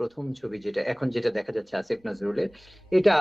প্রথম ছবি যেটা এখন যেটা দেখা যাচ্ছে আসিফ নজরুলের এটা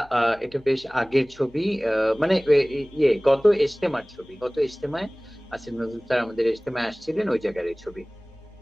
এটা বেশ আগের ছবি আহ, মানে ইয়ে গত ইজতেমার ছবি গত ইজতেমায় আসিফ নজরুল স্যার আমাদের ইজতেমায় আসছিলেন ওই জায়গার এই ছবি।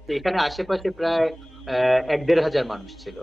এখানে আশেপাশে প্রায় আহ, এক দেড় হাজার মানুষ ছিল।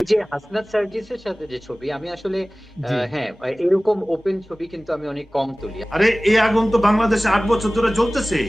এই যে হাসনাত সার্জিসের সাথে যে ছবি আমি আসলে আহ, হ্যাঁ এরকম ওপেন ছবি কিন্তু আমি অনেক কম তুলি। আরে এই আগুন তো বাংলাদেশে আট বছর ধরে জ্বলতেছে।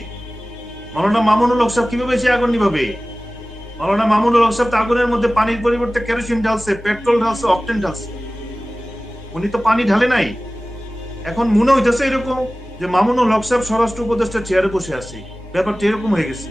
মাওলানা মামুনুল হক সাহেব কীভাবে সে আগুন নিভাবে? মাওলানা মামুনুল হক সাহেব আগুনের মধ্যে পানির পরিবর্তে কেরোসিন ঢালছে, পেট্রোল ঢালছে, অকটেন ঢালছে। উনি তো পানি ঢালে নাই। এখন মনে হইতেছে এরকম যে মামুনুল হক সাহেব স্বরাষ্ট্র উপদেষ্টা চেয়ারে বসে আছে। ব্যাপারটা এরকম হয়ে গেছে।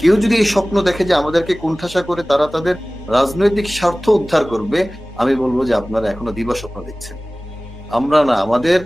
কেউ যদি এই স্বপ্ন দেখে যে আমাদেরকে কোণঠাসা করে তারা তাদের রাজনৈতিক স্বার্থ উদ্ধার করবে, আমি বলব যে আপনারা এখনও দিবা স্বপ্ন দেখছেন। আমরা না, আমাদের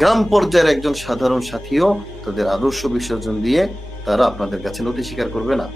গ্রাম পর্যায়ের একজন সাধারণ সাথীও তাদের আদর্শ বিসর্জন দিয়ে তারা আপনাদের কাছে নথি স্বীকার করবে না।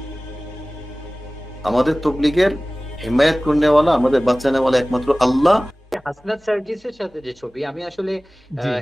আমাদের তবলিগের হিমায়ত করনেওয়ালা আমাদের বাঁচানেওয়ালা একমাত্র আল্লাহ। হাসনাত সার্জিসের সাথে যে ছবি আমি আসলে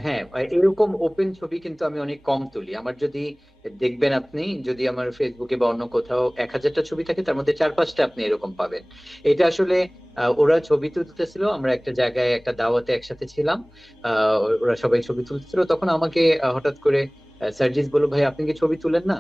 হ্যাঁ এরকম ওপেন ছবি কিন্তু আমি অনেক কম তুলি। আমার যদি দেখবেন আপনি যদি আমার ফেসবুকে বা অন্য কোথাও এক হাজারটা ছবি থাকে তার মধ্যে চার পাঁচটা আপনি এরকম পাবেন। এটা আসলে আহ, ওরা ছবি তুলতেছিল আমরা একটা জায়গায় একটা দাওয়াতে একসাথে ছিলাম। আহ, ওরা সবাই ছবি তুলতেছিল। তখন আমাকে হঠাৎ করে আহ, সার্জিস বলল ভাই আপনি কি ছবি তুলেন না?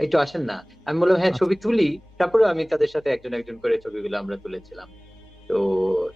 একটু আসেন না। আমি বললাম হ্যাঁ ছবি তুলি। তারপরে আমি তাদের সাথে একজন একজন করে ছবিগুলো আমরা তুলেছিলাম। তো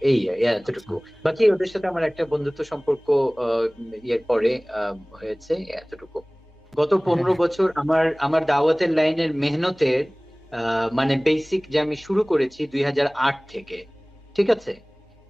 এই এতটুকু। বাকি ওদের সাথে আমার একটা বন্ধুত্ব সম্পর্ক আহ, ইয়ের পরে আহ, হয়েছে এতটুকু। গত পনেরো বছর আমার আমার দাওয়াতের লাইনের মেহনতের আহ, মানে বেসিক যে আমি শুরু করেছি দুই হাজার আট থেকে ঠিক আছে?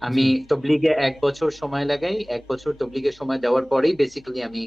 আমি তবলিগে এক বছর সময় লাগাই এক বছর তবলিগে সময় দেওয়ার পরেই বেসিক্যালি আমি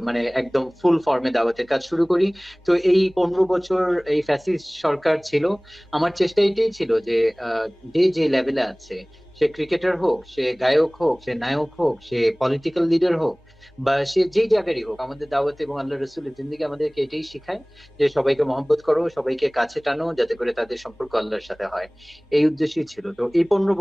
মানে একদম ফুল ফর্মে দাওয়াতের কাজ শুরু করি। তো এই পনেরো বছর এই ফ্যাসিস্ট সরকার ছিল আমার চেষ্টা এটাই ছিল যে আহ, যে যে লেভেলে আছে সে ক্রিকেটার হোক সে গায়ক হোক সে নায়ক হোক সে পলিটিক্যাল লিডার হোক বা সে যেই জায়গারই হোক আমাদের দাওয়াত এবং আল্লাহ রসুলের জিন্দিগি আমাদেরকে এটাই শেখায় যে সবাইকে মহব্বত করো সবাইকে কাছে টানো যাতে করে তাদের সম্পর্ক আল্লাহর সাথে হয়। এই উদ্দেশ্যই ছিল। তো এই পনেরো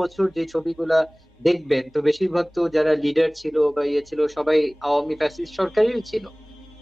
বছর যে ছবিগুলা দেখবেন তো বেশিরভাগ তো যারা লিডার ছিল বা ইয়ে ছিল সবাই আওয়ামী ফ্যাসিস্ট সরকারই ছিল।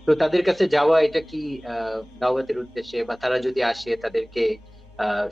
তো তাদের কাছে যাওয়া এটা কি আহ, দাওয়াতের উদ্দেশ্যে? বা তারা যদি আসে তাদেরকে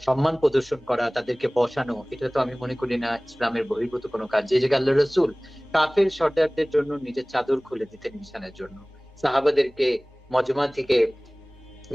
সম্মান প্রদর্শন করা, তাদেরকে বসানো, এটা তো আমি মনে করি না ইসলামের বহির্ভূত কোনো কাজ। যে জায়গায় আল্লাহ রসুল, কাফের সর্দারদের জন্য নিজের চাদর খুলে দিতেন নিশানের জন্য। সাহাবাদেরকে মজমা থেকে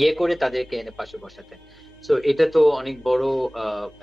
ইয়ে করে তাদেরকে এনে পাশে বসাতেন। সো এটা তো অনেক বড়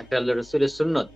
একটা আল্লাহ রসুলের সুন্নত,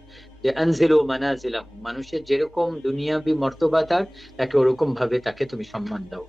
যে আনজিলু মানাজিলাহ মানুষের যেরকম দুনিয়াবি মর্তবা তার, তাকে ওরকম ভাবে তাকে তুমি সম্মান দাও।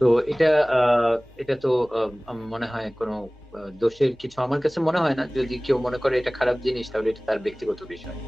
তো এটা এটা তো মনে হয় কোনো দোষের কিছু আমার কাছে মনে হয় না। যদি কেউ মনে করে এটা খারাপ জিনিস, তাহলে এটা তার ব্যক্তিগত বিষয়।